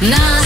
Настройка.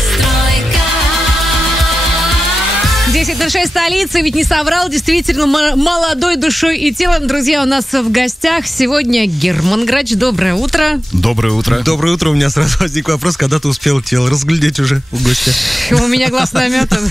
10.06 столица, ведь не соврал, действительно мо- молодой душой и телом. Друзья, у нас в гостях сегодня Герман Грач. Доброе утро. Доброе утро. Доброе утро. У меня сразу возник вопрос, когда ты успел тело разглядеть уже у гостя. У меня глаз наметан.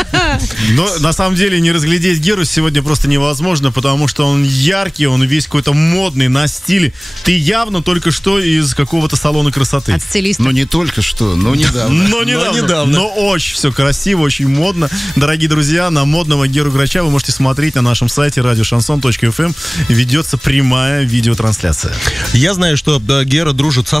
Но на самом деле не разглядеть Геру сегодня просто невозможно, потому что он яркий, он весь какой-то модный, на стиле. Ты явно только что из какого-то салона красоты. От стилиста. Но не только что, но недавно. Но недавно. но очень все красиво, очень модно. Дорогие друзья, на модного Геру Грача вы можете смотреть на нашем сайте радиошансон.фм. Ведется прямая видеотрансляция. Я знаю, что да, Гера дружит со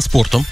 спортом.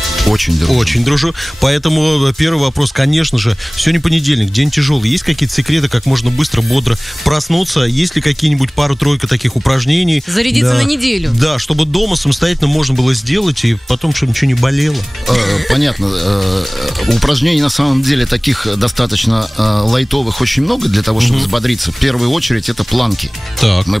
Очень дружно. Очень дружу. Поэтому э, первый вопрос, конечно же, сегодня понедельник, день тяжелый. Есть какие-то секреты, как можно быстро, бодро проснуться? Есть ли какие-нибудь пару-тройка таких упражнений? Зарядиться Да. на неделю. Да, чтобы дома самостоятельно можно было сделать, и потом, чтобы ничего не болело. Э, Понятно. э, Упражнений на самом деле таких достаточно лайтовых очень много для того, чтобы взбодриться. В первую очередь это планки. Так. Мы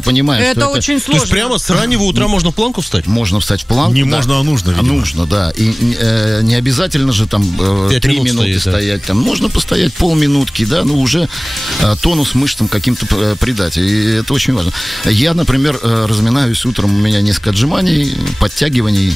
понимаем, Это что очень То есть сложно. прямо с раннего утра можно в планку встать? можно встать в планку. Не да. можно, а нужно, А нужно, да. И э, не обязательно же там э, три минут минуты стоять, да. Там можно постоять полминутки, да, ну уже э, тонус мышцам каким-то э, придать. И это очень важно. Я, например, э, разминаюсь утром, у меня несколько отжиманий, подтягиваний,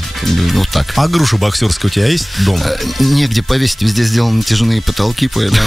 вот так. А груша боксерская у тебя есть дома? Э, Негде повесить, везде сделаны натяжные потолки, поэтому...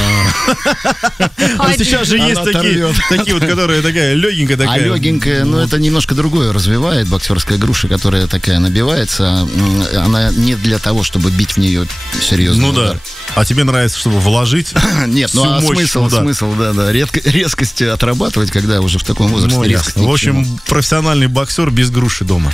Ну, сейчас же есть такие, вот, которые такая легенькая А такая. легенькая, ну это немножко другое развивает боксерская груша, которая такая набивается. Она не для того, чтобы бить в нее серьезно. Ну да. А тебе нравится, чтобы вложить? Нет, ну а мощь смысл, туда? смысл, да, да, редко- резкость отрабатывать, когда уже в таком возрасте Ну, резкость В к чему. общем, профессиональный боксер без груши дома.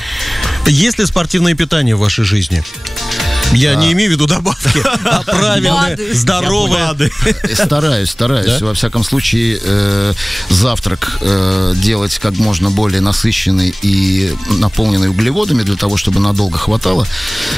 Есть ли спортивное питание в вашей жизни? Я не имею в виду добавки, а здоровое. Ады. Э, Стараюсь, стараюсь. Да? Во всяком случае, э, завтрак э, делать как можно более насыщенный и наполненный углеводами для того, чтобы надолго хватало.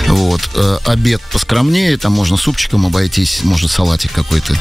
Вот. Э, обед поскромнее, там можно супчиком обойтись, может салатик какой-то.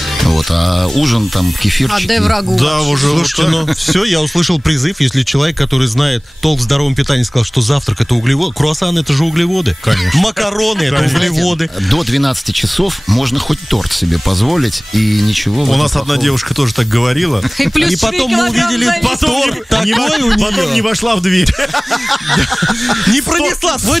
Вот. А ужин там кефирчик. Отдай врагу. Да, уже Слушайте, так. ну все, я услышал призыв, если человек, который знает толк в здоровом питании, сказал, что завтрак это углеводы, круассан это же углеводы. Конечно. Макароны это углеводы. До 12 часов можно хоть торт себе позволить, и ничего У нас одна девушка тоже так говорила. И плюс И 4 потом мы увидели. Потом не- Торт не, такой у потом не вошла в дверь. Не пронесла свой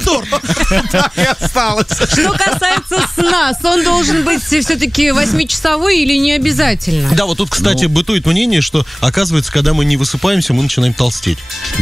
торт. И осталась. Что касается сна, сон должен быть все-таки восьмичасовой или не обязательно? Да, вот тут, кстати, Ну. бытует мнение, что, оказывается, когда мы не высыпаемся, мы начинаем толстеть.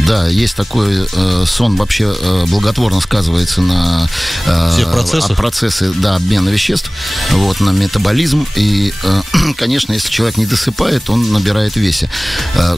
Да, есть такой э, сон вообще э, благотворно сказывается на э, Все процессы? процессы, да, обмена веществ, вот на метаболизм и, э, конечно, если человек не досыпает, он набирает весе. Э,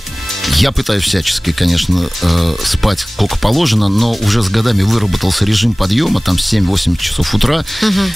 я пытаюсь всячески, конечно, э, спать сколько положено, но уже с годами выработался режим подъема, там 7-8 часов утра,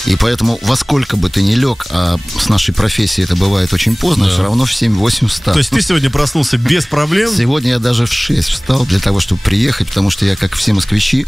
и поэтому во сколько бы ты ни лег, а с нашей профессией это бывает очень поздно, все равно в 7-8 встал. То есть ты сегодня проснулся без проблем? Сегодня я даже в 6 встал для того, чтобы приехать, потому что я, как все москвичи,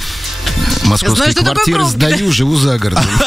московские такое квартиры пробки. сдаю, живу за городом.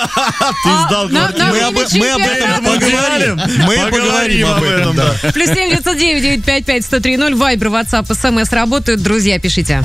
Ты сдал А, квартиру. на Мы об, этом поговорим. Мы поговорим об этом, да. Плюс семь девятьсот девять девять пять пять сто три ноль. Вайбер, ватсап, смс работают. Друзья, пишите.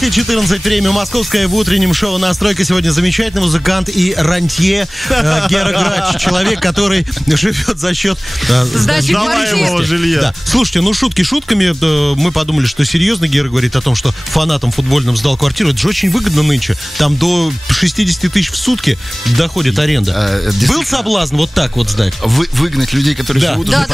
Настройка. 10.14 время, московское в утреннем шоу «Настройка». Сегодня замечательный музыкант и рантье э, Гера Грач. Человек, который живет за счет э, Сдачи Сдаваемого квартиры. жилья. Да. Слушайте, ну шутки шутками, э, мы подумали, что серьезно Гера говорит о том, что фанатам футбольным сдал квартиру. Это же очень выгодно нынче. Там до 60 тысяч в сутки доходит аренда. А, Был действительно. соблазн вот так вот сдать? Вы, выгнать людей, которые Да. живут уже Да, по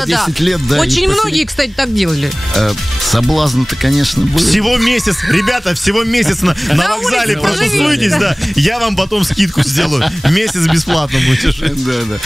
да, да. 10 лет, да. Очень поселить. многие, кстати, так делали. Э, Соблазн-то, конечно, был. Всего месяц, ребята, всего месяц на, на На вокзале протусуетесь, да. Я вам потом скидку сделаю. Месяц бесплатно будете жить. Да, да.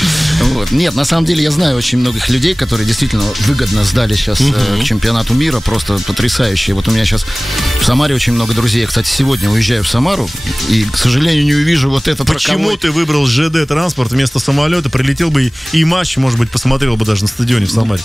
Вот. Нет, на самом деле я знаю очень многих людей, которые действительно выгодно сдали сейчас э, к чемпионату мира, просто потрясающие. Вот у меня сейчас в Самаре очень много друзей. Я, кстати, сегодня уезжаю в Самару и, к сожалению, не увижу вот этот Почему роковой- ты выбрал ЖД транспорт вместо самолета? Прилетел бы и, и матч, может быть, посмотрел бы даже на стадионе в Самаре.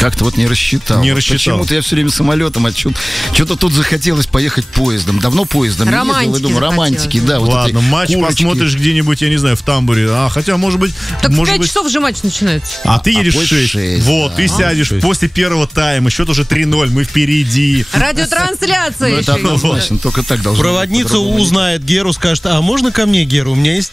как-то вот не рассчитал. Не рассчитал. Почему-то я все время самолетом, а что-то тут захотелось поехать поездом. Давно поездом не ездил, Романтики и думаю, романтики, захотелось. да. вот Ладно, матч курочки. посмотришь где-нибудь, я не знаю, в тамбуре. А, хотя, может быть... Так в может 5 быть... часов же матч начинается. А ты А едешь в после 6. шесть, Вот, да. ты сядешь шесть. после первого тайма, счет уже 3-0, мы впереди. Радиотрансляция Ну, это однозначно, только так должно быть, Проводница узнает Геру, скажет, а можно ко мне, Гера, у меня есть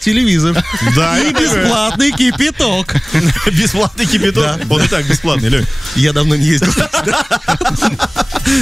телевизор. Да, И бесплатный кипяток. Бесплатный кипяток. Он и так бесплатный, Лёнь. Я давно не ездил.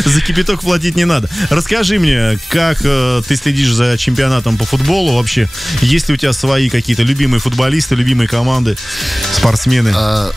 За кипяток платить не надо. Расскажи мне, как э, ты следишь за чемпионатом по футболу вообще? Есть ли у тебя свои какие-то любимые футболисты, любимые команды, спортсмены? А,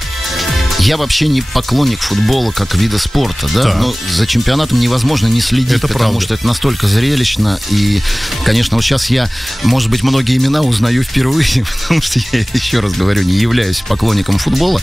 Я вообще не поклонник футбола как вида спорта, да, Так. но за чемпионатом невозможно не следить, Это потому правда. что это настолько зрелищно, и, конечно, вот сейчас я, может быть, многие имена узнаю впервые, потому что я, еще раз говорю, не являюсь поклонником футбола,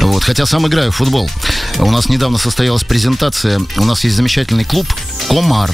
вот, хотя сам играю в футбол. У нас недавно состоялась презентация, у нас есть замечательный клуб «Комар»,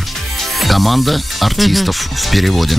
команда артистов в переводе.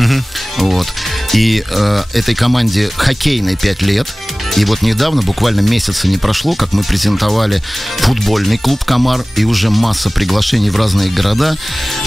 Вот. И э, этой команде хоккейной 5 лет. И вот недавно, буквально месяца не прошло, как мы презентовали футбольный клуб «Комар», и уже масса приглашений в разные города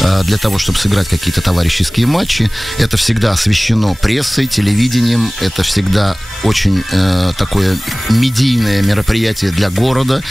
э, для того, чтобы сыграть какие-то товарищеские матчи. Это всегда освещено прессой, телевидением, это всегда очень э, такое медийное мероприятие для города.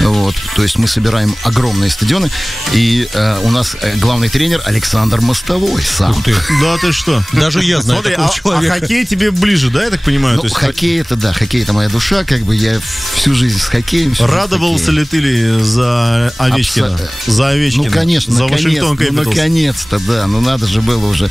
Вот. То есть мы собираем огромные стадионы, и э, у нас э, главный тренер Александр Мостовой сам. Ух ты. Да ты что? Даже я знаю Смотри, такого а, а хоккей тебе ближе, да, я так понимаю? Ну, То есть хоккей это да, хоккей это моя душа, как бы я всю жизнь с хоккеем. Радовался хоккеем. ли ты ли за Овечкина? Абсо- За Овечкина? Ну, конечно, За наконец, Вашингтон ну, наконец-то, да. Ну, надо же было уже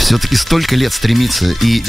все-таки столько лет стремиться. И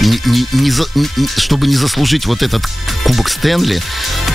не, не- не за- не- чтобы не заслужить вот этот Кубок Стэнли,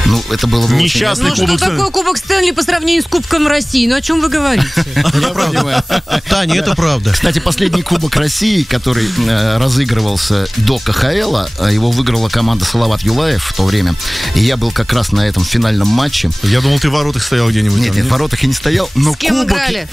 ну, это было бы очень Несчастный Ну Кубок что Стэнли. такое Кубок Стэнли по сравнению с Кубком России? Ну о чем вы говорите? Я понимаю. Таня, это правда. Кстати, последний Кубок России, который э, разыгрывался до КХЛ, а его выиграла команда Салават Юлаев в то время. И я был как раз на этом финальном матче. Я думал, ты в воротах стоял где-нибудь. Нет, там, нет, в воротах я не стоял, но С кем кубок... играли?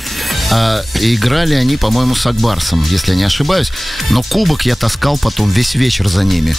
А, играли они, по-моему, с Акбарсом, если я не ошибаюсь. Но кубок я таскал потом весь вечер за ними.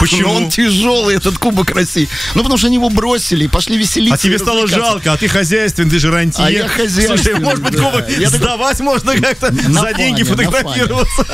Почему? Но он тяжелый, этот Кубок России. Ну, потому что они его бросили и пошли веселиться. А тебе стало жалко, а ты хозяйственный, ты же рантье. А я хозяйственный, Слушай, может быть, да. кубок Я сдавать можно как-то На за деньги фотографироваться.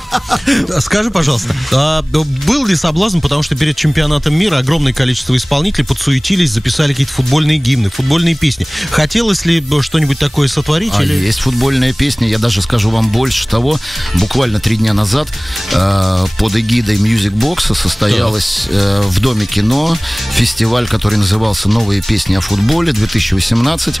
Скажи, пожалуйста, а был ли соблазн, потому что перед чемпионатом мира огромное количество исполнителей подсуетились, записали какие-то футбольные гимны, футбольные песни. Хотелось ли бы что-нибудь такое сотворить? А или... есть футбольная песня, я даже скажу вам больше того. Буквально три дня назад э, под эгидой Music Box состоялась э, в Доме кино фестиваль, который назывался «Новые песни о футболе 2018».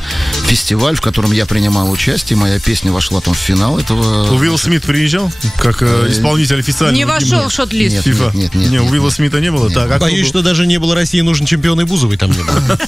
Фестиваль, в котором я принимал участие, моя песня вошла там в финал этого... Уилл Смит приезжал, как э, исполнитель официального Не вошел в шот-лист. Нет, FIFA. нет, нет, Не, нет, у Уилла нет. Смита не было. Нет. Так, а Боюсь, что даже не было России нужен чемпион и Бузовой там не было.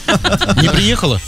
Не приехала?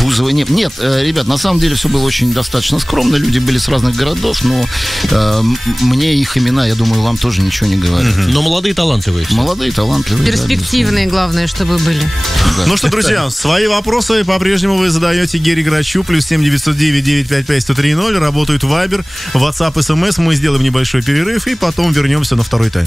Бузова нет. Нет, э, ребят, на самом деле все было очень достаточно скромно. Люди были с разных городов, но э, мне их имена, я думаю, вам тоже ничего не говорят. Но молодые талантливые. Все. Молодые, талантливые. да, Перспективные, главное, чтобы были. безусловно. Ну что, друзья, свои вопросы по-прежнему вы задаете Гере Грачу, плюс 7 909 955 103 работают Вайбер, WhatsApp, SMS. Мы сделаем небольшой перерыв и потом вернемся на второй тайм.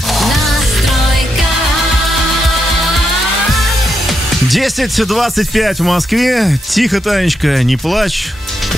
Настройка. 10.25 в Москве. Тихо, Танечка, не плачь.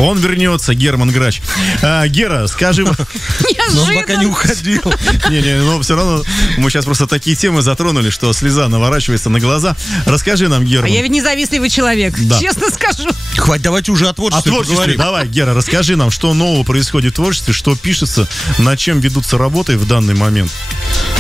Он вернется, Герман Грач. А, Гера, скажи... Но он пока не уходил. Не-не, но все равно мы сейчас просто такие темы затронули, что слеза наворачивается на глаза. Расскажи нам, А Герман. я ведь независливый человек, Да. честно скажу. Хватит, давайте уже о О творчестве творчестве. поговорим. Давай, Гера, расскажи нам, что нового происходит в творчестве, что пишется, над чем ведутся работы в данный момент.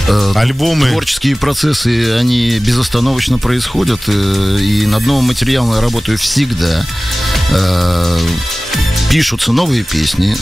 Э, Альбомы. Творческие процессы, они безостановочно происходят, э, и над новым материалом я работаю всегда. Э, Пишутся новые песни,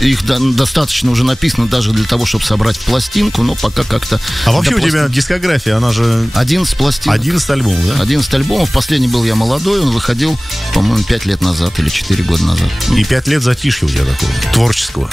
их до- достаточно уже написано даже для того, чтобы собрать пластинку, но пока как-то... А вообще до у тебя пластин- дискография, она же 11 пластинок. 11 альбомов, да? 11 альбомов. Последний был «Я молодой», он выходил, по-моему, 5 лет назад или 4 года назад. И пять лет затишья у тебя такого, творческого.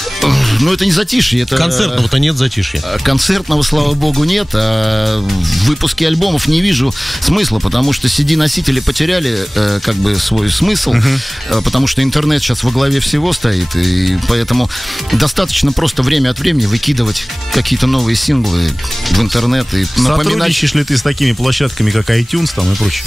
Ну, это не затишье, это... Концертного-то нет затишья. А Концертного, слава богу, нет. А в выпуске альбомов не вижу смысла, потому что CD-носители потеряли э, как бы свой смысл, э, потому что интернет сейчас во главе всего стоит, и поэтому достаточно просто время от времени выкидывать какие-то новые синглы в интернет и напоминать. Сотрудничаешь ли ты с такими площадками, как iTunes там и прочее?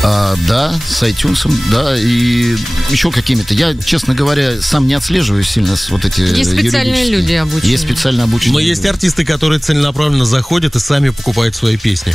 А, да, с iTunes, да, и еще какими-то. Я, честно говоря, сам не отслеживаю сильно вот эти Есть специальные юридические. люди обученные. Есть специально обученные. Но есть люди. артисты, которые целенаправленно заходят и сами покупают свои песни.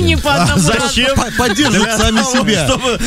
Не по зачем? По- Поддерживают сами себя. Чтобы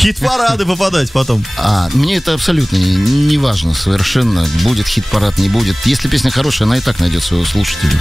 хит-парады попадать потом. А, мне это абсолютно не, не важно совершенно. Будет хит-парад, не будет. Если песня хорошая, она и так найдет своего слушателя.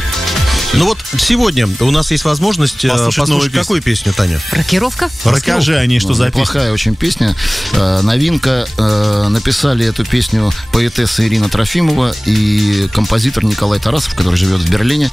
Ну вот сегодня у нас есть возможность э, Послушать послушать, какую песню, Таня? Рокировка? Расскажи о ней, что Ну, за песня. Неплохая очень песня. Э, новинка. Э, написали эту песню поэтесса Ирина Трофимова и композитор Николай Тарасов, который живет в Берлине.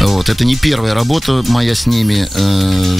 Вот. Это не первая работа моя с ними. Э,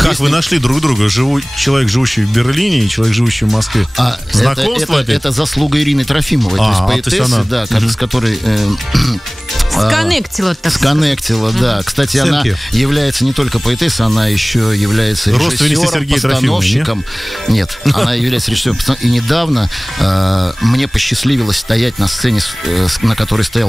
Как вы нашли друг друга? Живу, человек, живущий в Берлине и человек, живущий в Москве. А, Знакомство это, это, опять? это заслуга Ирины Трофимовой, А, то то есть есть поэтессы, она. да, ко- с которой э, а, Сконнектила, так сказать. сконнектила, да. Кстати, она Сценки. является не только поэтессой, она еще является режиссером, постановщиком. Нет, она является режиссером. И недавно э, мне посчастливилось стоять на сцене, э, на которой стоял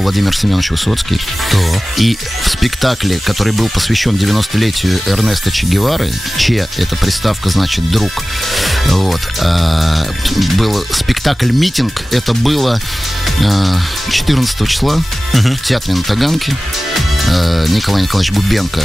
Владимир Семенович Высоцкий. И в спектакле, который был посвящен 90-летию Эрнеста Че Гевары, Че – это приставка, значит, друг. Вот. а, был спектакль-митинг. Это было а, 14 числа в театре на Таганке. А, Николай Николаевич Губенко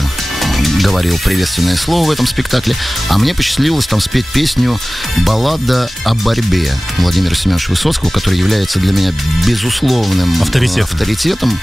говорил приветственное слово в этом спектакле. А мне посчастливилось там спеть песню «Баллада о борьбе» Владимира Семеновича Высоцкого, который является для меня безусловным Авторитетом. э, авторитетом.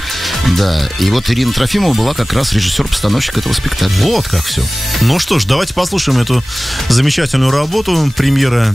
Да. И вот Ирина Трофимова была как раз режиссер-постановщик этого спектакля. Вот как все. Ну что ж, давайте послушаем эту замечательную работу. Премьера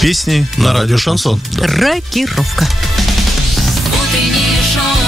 песни На радио «Шансон». Рокировка. Утреннее шоу.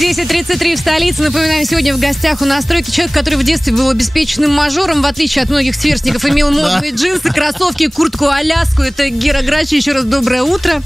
10.33 в столице. Напоминаем, сегодня в гостях у настройки человек, который в детстве был обеспеченным мажором, в отличие от многих сверстников, имел модные джинсы, кроссовки, куртку, аляску. Это Гера Грач. Еще раз доброе утро.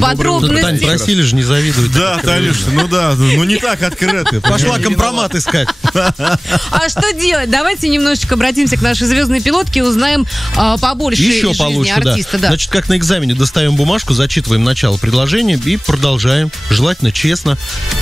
Подробности. просили же не завидовать. Да, Танюш, ну да, ну не так открыто. Пошла компромат искать. А что делать? Давайте немножечко обратимся к нашей звездной пилотке и узнаем а, побольше Еще из жизни получше, да. Значит, как на экзамене достаем бумажку, зачитываем начало предложения и продолжаем. Желательно честно.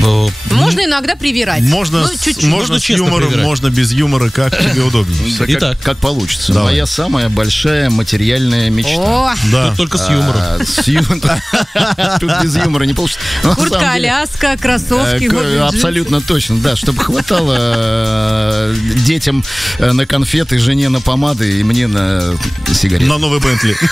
Э, Можно иногда привирать. Можно, Ну, с- чуть-чуть. можно Можно с юмором, проверять. можно без юмора, как тебе удобнее. Да Итак. как, как получится. Давай. Моя самая большая материальная мечта. О, Да. Тут только с юмором. А, с ю- Тут без юмора не получится. Но на куртка, деле, аляска, кроссовки. э. Абсолютно точно, да, чтобы хватало э, детям э, на конфеты, жене на помады и мне на сигареты. На новый Бентли.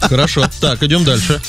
Хорошо. Так, идем дальше.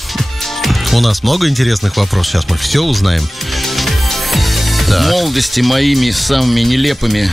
У нас много интересных вопросов. Сейчас мы все узнаем. В молодости моими самыми нелепыми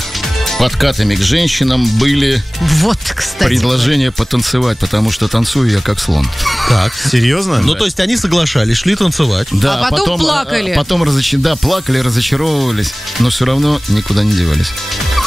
подкатами к женщинам были Вот, кстати. предложения потанцевать, потому что танцую я как слон. Так. Серьезно? Ну, то есть они соглашались, шли танцевать. Да, А потом плакали. а, Потом разоч- да, плакали, разочаровывались, но все равно никуда не девались.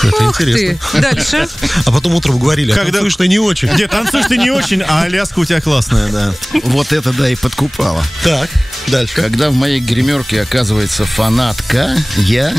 Это Ух интересно. ты. Дальше. А потом утром говорили, а Когда- танцуешь ты не очень. Нет, танцуешь ты не очень, а Аляска у тебя классная, да. Вот это да и подкупало. Так, дальше. Когда в моей гримерке оказывается фанатка, я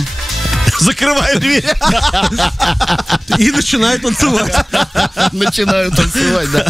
Закрываю дверь. И начинают танцевать. начинаю танцевать, да.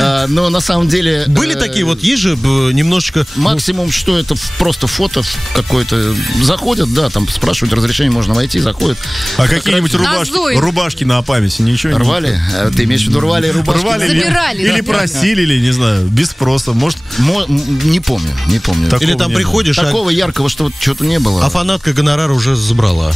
А, Но на самом деле... Были э, такие вот, есть же э, немножечко... Максимум, что это просто фото какое-то. Заходят, да, там спрашивают разрешение, можно войти, заходят. А какие-нибудь рубашки, на памяти, ничего не- Рвали? А Ты имеешь в виду рвали рубашки? Рвали или- Забирали, или, просили, или, не знаю, без спроса. Может, Не помню, не помню. Или там приходишь, а- Такого яркого, что вот что-то не было. а фанатка гонорар уже забрала.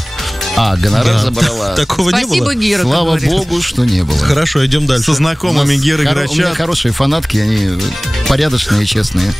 А, гонорар Да. забрала. Такого не Спасибо, было? Гера. как Слава говорится. богу, что не было. Хорошо, идем дальше. со У нас знакомыми Геры хоро- У меня Грача. хорошие фанатки, они порядочные, честные.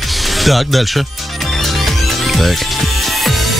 Так, дальше. Так.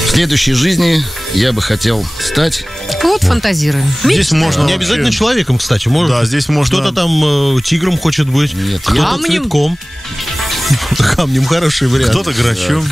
В следующей жизни я бы хотел стать Вот фантазируем. Здесь можно Не вообще- обязательно человеком, кстати. Может, Да, здесь можно... Кто-то там э, тигром хочет быть, Нет, кто-то Камнем. цветком. Камнем хороший вариант. Кто-то грачом.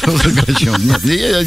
Кто-то грачом. Нет, я,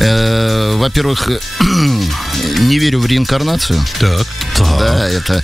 э, во-первых, не верю в реинкарнацию. Так. Да, это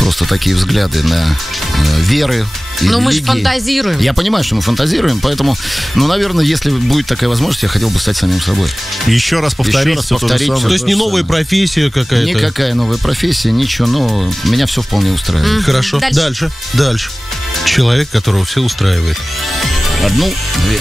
просто такие взгляды на э, веры. и Но мы же фантазируем. Я понимаю, что мы фантазируем, поэтому, ну, наверное, если будет такая возможность, я хотел бы стать самим собой. Еще раз повторить раз всё то повторить самое. То есть не новая профессия какая-то. Никакая новая профессия, ничего, но меня все вполне устраивает. Хорошо. Дальше. Дальше. Дальше. Человек, которого все устраивает. Одну, две.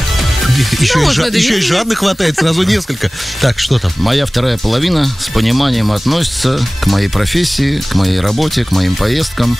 Еще, и, можно жа- еще и жадно хватает, сразу несколько. Так, что там? Моя вторая половина с пониманием относится к моей профессии, к моей работе, к моим поездкам,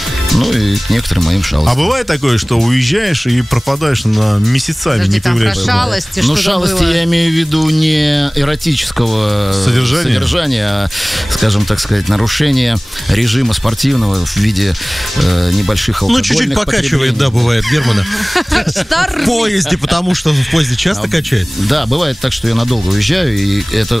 ну и к некоторым моим А шалостям. бывает такое, что уезжаешь и пропадаешь на месяцами, Подожди, не там про появляешься. шалости Ну, шалости было. я имею в виду не эротического Содержания? содержания, а, скажем так сказать, нарушения режима спортивного в виде э, небольших Ну, алкогольных чуть-чуть покачивает, да, бывает Германа. В поезде, потому что в поезде часто качает. Да, бывает так, что я надолго уезжаю, и это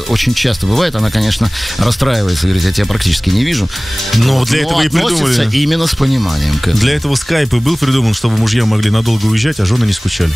очень часто бывает. Она, конечно, расстраивается, говорит, я тебя практически не вижу. Но вот для Но этого и придумали. именно с пониманием к этому. Для этого скайп и был придуман, чтобы мужья могли надолго уезжать, а жены не скучали.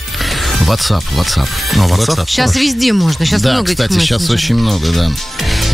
WhatsApp, WhatsApp. Ну, а WhatsApp? Сейчас везде можно, сейчас да, много кстати, этих сейчас мессенджеров. очень много, да.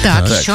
Так, Так. еще.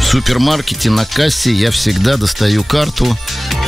В супермаркете на кассе я всегда достаю карту,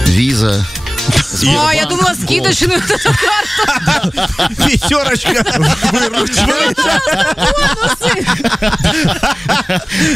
виза. А, я думала, скидочную карту. Пятерочка.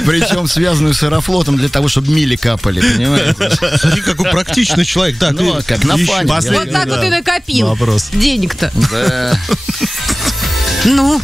Причем связанную с аэрофлотом для того, чтобы мили капали, понимаете? Смотри, какой практичный человек. Так, Ну, как на фане. Вот так да. вот и накопил. Денег-то. Да. Ну,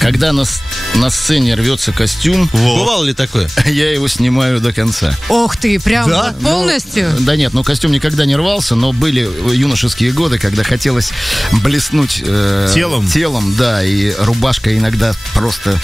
Когда на, с- на сцене рвется костюм, Бывало ли такое? я его снимаю до конца. ох ты, прям Да? вот полностью. Да нет, ну костюм никогда не рвался, но были юношеские годы, когда хотелось блеснуть э, Телом? Телом, да, и рубашка иногда просто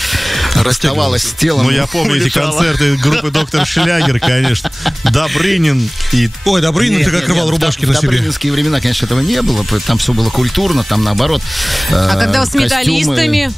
расставалась с телом. Ну, я помню эти концерты группы «Доктор Шлягер», конечно. Добрынин и... Ой, Добрынин, Нет, ты как нет, рвал нет, рубашки в на себе. добрынинские времена, конечно, этого не было. Там все было культурно, там наоборот. э, А когда с медалистами?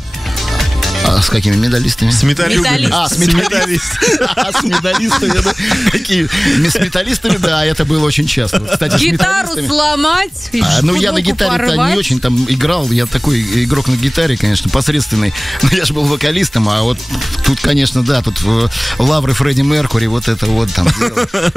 А с какими медалистами? С металлюгами. Металлист. А, с металлистами. А, с медалистами. Какие? С металлистами, да, это было очень часто. Кстати, Гитару сломать, А, ну, я на порвать. не очень там играл. Я такой игрок на гитаре, конечно, посредственный. Но я же был вокалистом, а вот тут, конечно, да, тут э, лавры Фредди Меркури, вот это вот там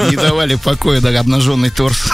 не давали покоя, да, обнаженный торс.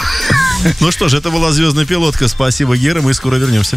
Ну что ж, это была «Звездная пилотка». Спасибо, Гера, мы скоро вернемся.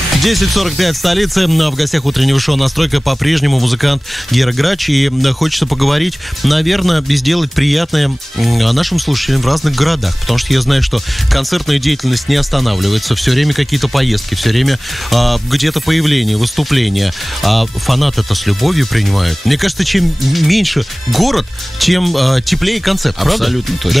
10.45 в столице. А В гостях утреннего шоу «Настройка» по-прежнему музыкант Гера Грач. И м, хочется поговорить, наверное, и сделать приятное м, нашим слушателям в разных городах. Потому что я знаю, что концертная деятельность не останавливается. Все время какие-то поездки, все время а, где-то появление, выступления. А фанаты-то с любовью принимают. Мне кажется, чем меньше город, тем а, теплее концерт. правда? Абсолютно точно.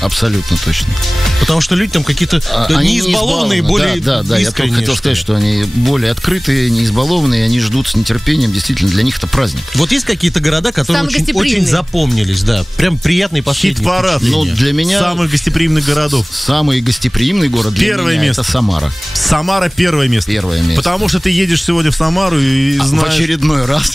Да? Абсолютно точно. Потому что люди там какие-то А, да, не избалованные, более Да, да, да. Я только хотел сказать, что они более открытые, не избалованные, они ждут с нетерпением. Действительно, для них это праздник. Вот есть какие-то города, которые очень, очень запомнились, да. Прям приятные последние Хит-парад. Ну, для меня Самых гостеприимных городов. самый гостеприимный город для Первое меня место. это Самара. Самара первое место. Первое место. Потому что ты едешь сегодня в Самару и А В знаешь... очередной раз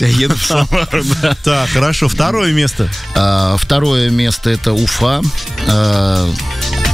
я еду в Самару, да. Так, хорошо. Второе место. А, Второе место это Уфа, а,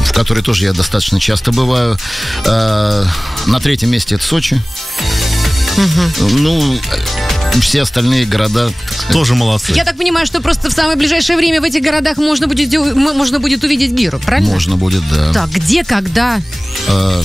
в которой тоже я достаточно часто бываю. А, На третьем месте это Сочи. Ну, э, все остальные города, Тоже молодцы. Я так понимаю, что просто в самое ближайшее время в этих городах можно будет, можно будет увидеть Гиру, правильно? можно будет, да. Так, где, когда? А,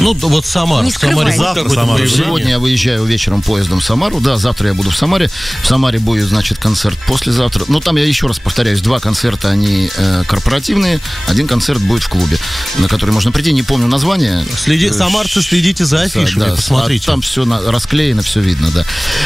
Ну, вот Самара. Не В Самаре Завтра Самара. Сегодня я выезжаю вечером поездом в Самару. Да, завтра я буду в Самаре. В Самаре будет, значит, концерт послезавтра. Ну, там я еще раз повторяюсь, два концерта, они э, корпоративные. Один концерт будет в клубе, на который можно прийти. Не помню название. Следи, Э, самарцы, следите за афишами, да, посмотрите. а Там все расклеено, все видно, да.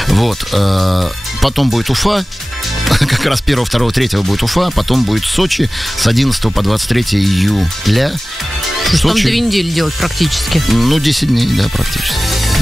Вот. э, Потом будет Уфа. Как раз 1, 2, 3 будет Уфа. Потом будет Сочи с 11 по 23 июля. Там Сочи. две недели делать практически. Ну, 10 дней, да, практически.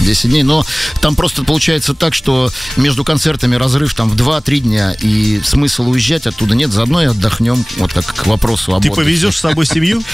10 дней, но там просто получается так, что между концертами разрыв там в 2-3 дня, и смысл уезжать оттуда нет, заодно и отдохнем, вот как к вопросу об Ты отдыхе. повезешь с собой семью?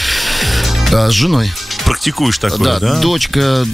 А, с женой. Практикуешь такое, да, да? дочка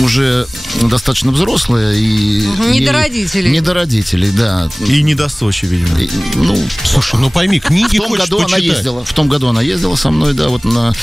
уже достаточно взрослая и... Не ей- до родителей. Не до родителей, да. И не до Сочи, видимо. И, Ну, Слушай, ну пойми, в книги том хочешь году она почитать. ездила. В том году она ездила со мной, да, вот на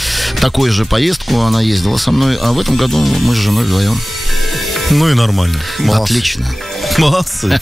такую же поездку она ездила со мной, а в этом году мы с женой вдвоем. Ну и нормально. Молодцы. Отлично. Молодцы.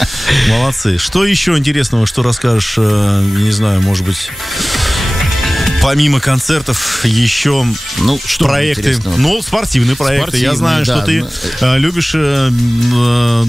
Молодцы. Что еще интересного, что расскажешь, э, не знаю, может быть, помимо концертов, еще Ну, что проекты? Ну, спортивные проекты. Я Спортивные, знаю, что да. ты э, любишь э, э,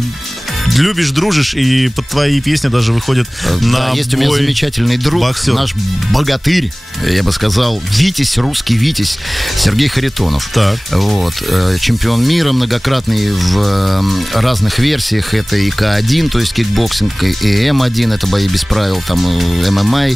любишь, дружишь, и под твои песни даже выходят Да, есть у меня бо... замечательный друг, боксер. наш богатырь, я бы сказал, Витязь, русский Витязь, Сергей Харитонов. Так. Вот, э, чемпион мира многократный в э, разных версиях. Это и К1, то есть кикбоксинг, и М1, это бои без правил, там э, ММА.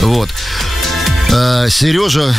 Вот. Э, Сережа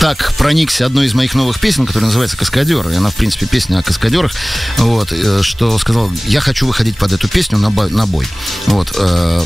так проникся одной из моих новых песен, которая называется «Каскадер». И она, в принципе, песня о каскадерах. Вот, э, что сказал, я хочу выходить под эту песню на бой. На бой. Вот, э,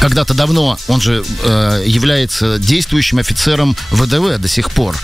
когда-то давно он же э, является действующим офицером ВДВ до сих пор.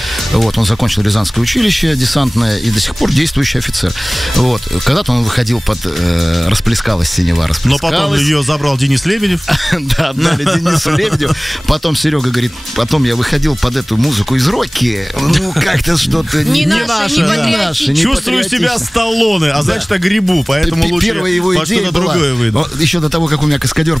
Вот, он закончил Рязанское училище десантное и до сих пор действующий офицер. Вот, когда-то он выходил под э, «Расплескалась синева», Но «Расплескалась». потом ее забрал Денис Лебедев. Да, отдали Денису Лебедю. Потом Серега говорит, потом я выходил под эту музыку из Рокки. Ну, как-то что-то Не наше, не Чувствую себя. Сталлоне, а значит, огребу, поэтому лучше его идея другое выйду. еще до того, как у меня каскадер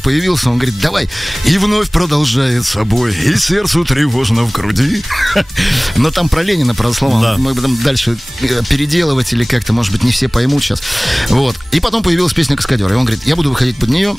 появился, он говорит, давай. И вновь продолжает собой, и сердцу тревожно в груди. Но там про Ленина, про слова, Да. мы будем дальше э, переделывать или как-то, может быть, не все поймут сейчас. Вот. И потом появилась песня каскадера. И он говорит, я буду выходить под нее.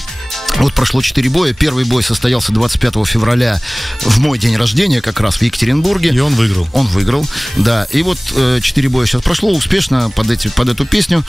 Вот прошло 4 боя. Первый бой состоялся 25 февраля в мой день рождения, как раз в Екатеринбурге. И он выиграл. Он выиграл, да. И вот э, четыре боя сейчас прошло успешно под, эти, под эту песню.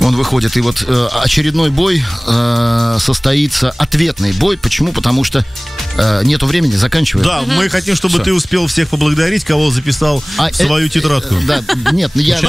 Он выходит. И вот э, очередной бой э, состоится, ответный бой. Почему? Потому что э, нету времени, заканчиваем. Да, мы хотим, чтобы Всё. ты успел всех поблагодарить, кого записал А, в свою э, тетрадку. э, Да, нет, ну я...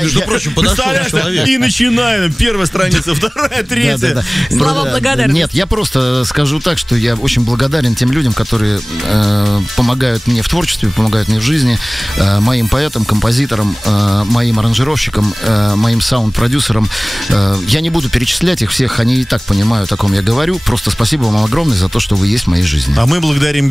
Между прочим, подошел человек. и начинаем. Первая страница, вторая, третья. Слова Да, благодарности. Нет, я просто скажу так, что я очень благодарен тем людям, которые э, помогают мне в творчестве, помогают мне в жизни, э, моим поэтам, композиторам, э, моим аранжировщикам, э, моим саунд-продюсерам. Э, я не буду перечислять их всех, они и так понимают, о ком я говорю. Просто спасибо вам огромное за то, что вы есть в моей жизни. А мы благодарим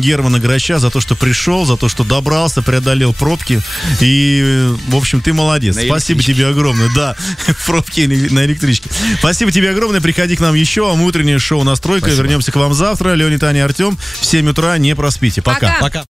Германа Грача за то, что пришел, за то, что добрался, преодолел пробки. И, в общем, ты молодец. На Спасибо тебе огромное. Да, пробки на электричке. Спасибо тебе огромное. Приходи к нам еще. А мы утреннее шоу «Настройка». Спасибо. Вернемся к вам завтра. Леонид, Таня, Артем. В 7 утра не проспите. Пока. Пока.